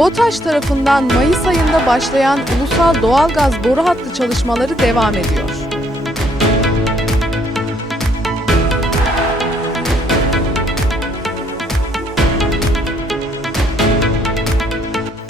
BOTAŞ tarafından Mayıs ayında başlayan ulusal doğalgaz boru hattı çalışmaları devam ediyor.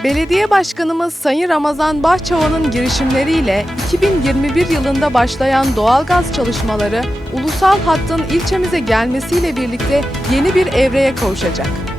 Belediye Başkanımız Sayın Ramazan Bahçova'nın girişimleriyle 2021 yılında başlayan doğalgaz çalışmaları ulusal hattın ilçemize gelmesiyle birlikte yeni bir evreye kavuşacak.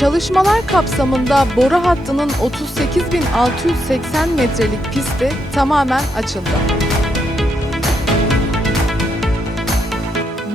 Çalışmalar kapsamında boru hattının 38.680 metrelik pisti tamamen açıldı.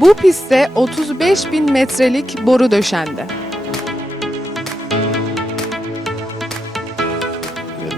Bu piste 35.000 metrelik boru döşendi.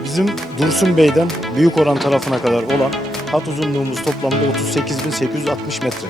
Bizim Dursun Bey'den Büyük Oran tarafına kadar olan hat uzunluğumuz toplamda 38.860 metre.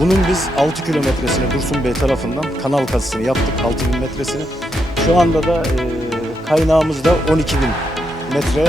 Bunun biz 6 kilometresini Dursun Bey tarafından kanal kazısını yaptık 6.000 metresini. Şu anda da e, kaynağımız da 12.000 metre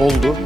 oldu.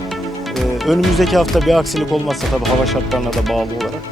E, önümüzdeki hafta bir aksilik olmazsa tabii hava şartlarına da bağlı olarak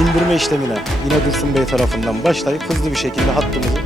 indirme işlemine yine Dursun Bey tarafından başlayıp hızlı bir şekilde hattımızı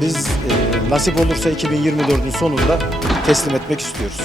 biz e, nasip olursa 2024'ün sonunda teslim etmek istiyoruz.